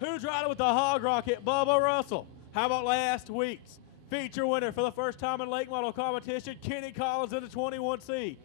Who's riding with the Hog Rocket? Bubba Russell. How about last week's feature winner for the first time in late model competition, Kenny Collins in the 21C.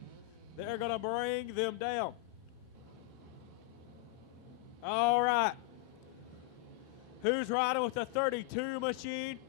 They're going to bring them down. All right. Who's riding with the 32 machine?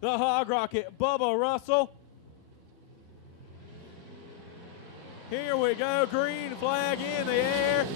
The Hog Rocket, Bubba Russell. Here we go, green flag in the air.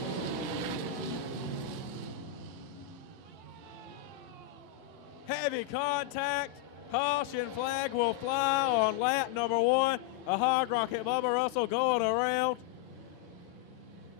Heavy contact. Caution flag will fly on lap number one. A hog rocket Bubba Russell going around.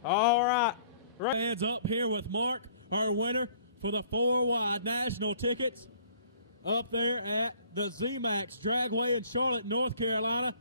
All right. Hands up here with Mark, our winner for the four wide national tickets up there at the ZMAX Dragway in Charlotte, North Carolina.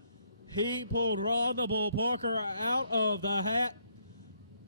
He pulled the Bull Parker out of the hat.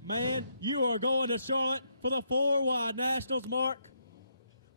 Man, you are going to Charlotte for the four wide nationals, Mark.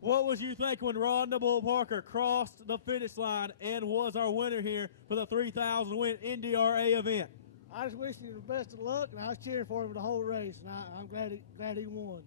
What was you think when Ron Bull Parker crossed the finish line and was our winner here for the 3,000 win NDRA event? I just wish him the best of luck, and I was cheering for him the whole race, and I, am glad he glad he won.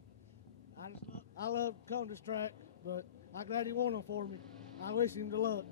I just I love coming to this track, but I'm glad he won them for me. I wish him the luck.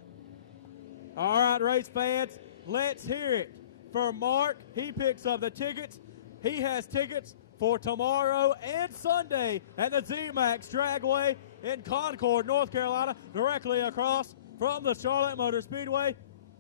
All right, race fans, let's hear it for Mark. He picks up the tickets. He has tickets for tomorrow and Sunday at the ZMAX Dragway in Concord, North Carolina, directly across from the Charlotte Motor Speedway.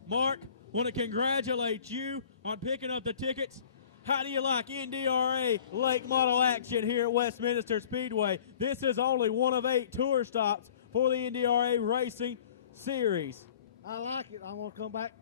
Mark, want to congratulate you on picking up the tickets. How do you like NDRA late model action here at Westminster Speedway? This is only one of eight tour stops for the NDRA Racing Series. I like it. I want to come back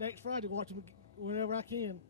next Friday, watch them whenever I can.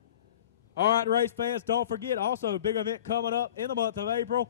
All right, race fans, don't forget also a big event coming up in the month of April.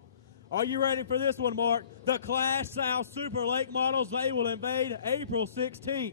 Are you ready for this one, Mark? The Class South Super Late Models, they will invade April 16th.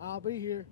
I'll be here.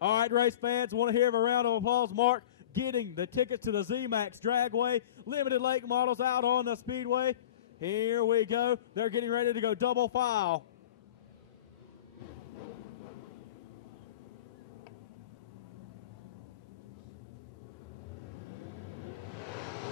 All right, race fans, want to hear a round of applause. Mark getting the tickets to the ZMAX Dragway. Limited late models out on the speedway. Here we go. They're getting ready to go double file.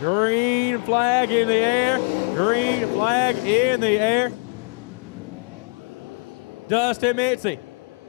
Green flag in the air. Green flag in the air. Dustin Mincy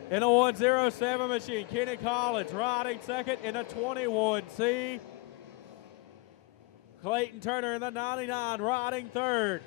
in a 107 machine. Kenny Collins riding second in a 21C. Clayton Turner in the 99 riding third.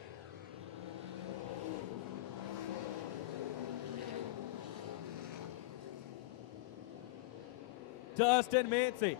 Dustin Mincy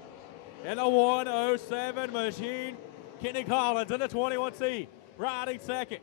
in a 107 machine. Kenny Collins in the 21C, riding second.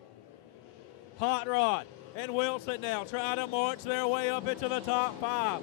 Hot Rod and Wilson now trying to march their way up into the top five.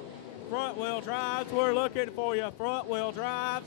Front wheel drives, we're looking for you. Front wheel drives,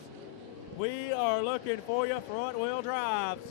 we are looking for you. Front wheel drives.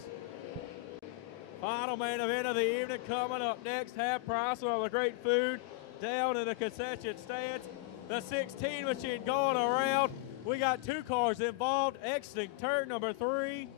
Final main event of the evening coming up next. Half price of the great food down in the concession stands. The 16 machine going around. We got two cars involved exiting turn number three.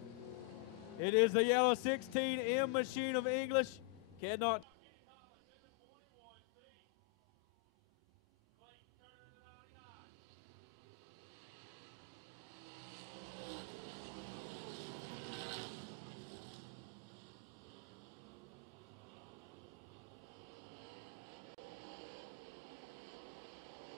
It is the yellow 16M machine of English. Cannot.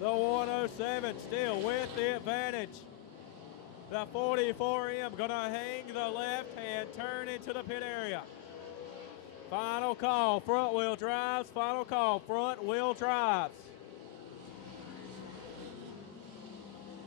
The 107 still with the advantage. The 44M gonna hang the left hand, turn into the pit area. Final call, front wheel drives. Final call, front wheel drives.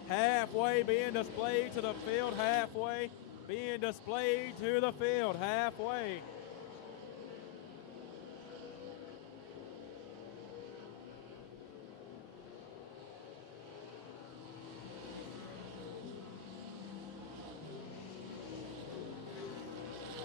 Halfway being displayed to the field, halfway being displayed to the field, halfway.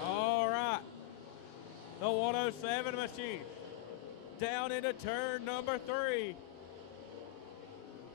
All right. The 107 machine down into turn number three.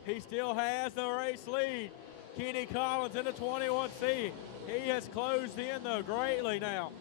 He still has the race lead. Kenny Collins in the 21C. He has closed in though greatly now.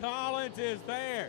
Collins is there.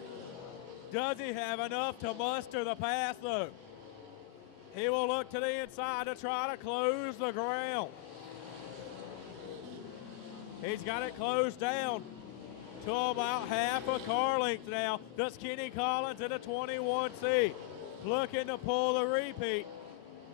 Does he have enough to muster the pass though? He will look to the inside to try to close the ground. He's got it closed down to about half a car length now. Does Kenny Collins in a 21C looking to pull the repeat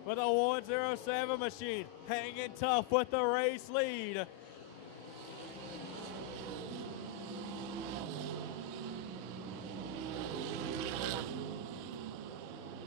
with a 107 machine, hanging tough with the race lead.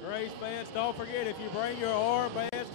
Race fans, don't forget if you bring your armbands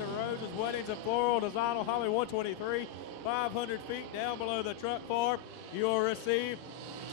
Weddings and Floral Design on Highway 123, 500 feet down below the truck farm, you will receive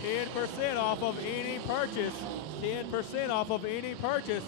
10% off of any purchase. 10% off of any purchase.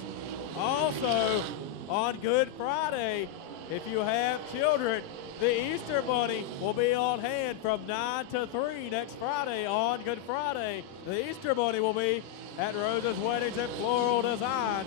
Also, on Good Friday, if you have children, the Easter Bunny will be on hand from 9 to 3 next Friday on Good Friday. The Easter Bunny will be at Rose's Weddings and Floral Design.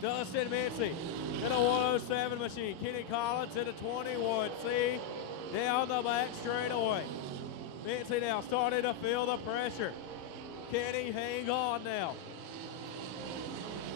Dustin Mincy in a 107 machine. Kenny Collins in a 21C down the back straightaway. Mincy now starting to feel the pressure. Can he hang on now?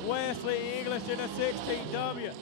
Wesley English in a 16W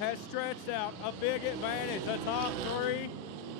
has stretched out a big advantage. The top three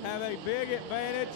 have a big advantage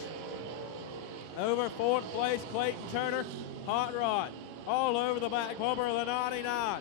over fourth place Clayton Turner, Hot Rod, all over the back bumper of the 99.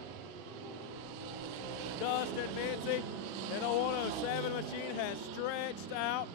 Dustin Mincy in a 107 machine has stretched out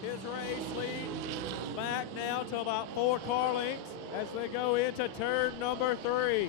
his race lead back now to about four car lengths as they go into turn number three.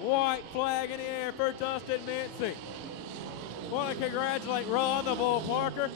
White flag in the air for Dustin Mincy. Want to congratulate Ron the Bull Parker.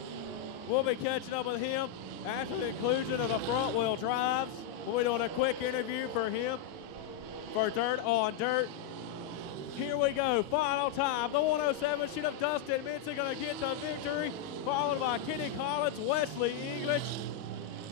We'll be catching up with him after the conclusion of the front wheel drives. We'll be doing a quick interview for him for Dirt on Dirt. Here we go, final time. The 107 sheet of Dustin Mincy gonna get the victory, followed by Kenny Collins, Wesley English,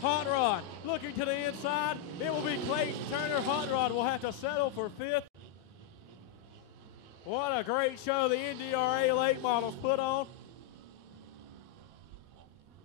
Hot Rod looking to the inside. It will be Clayton Turner. Hot Rod will have to settle for fifth. What a great show the NDRA late models put on.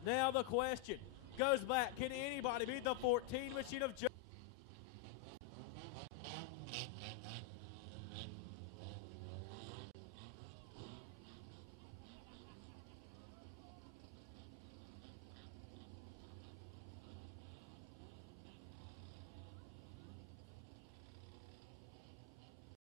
Now the question goes back, can anybody beat the 14 machine of Joe?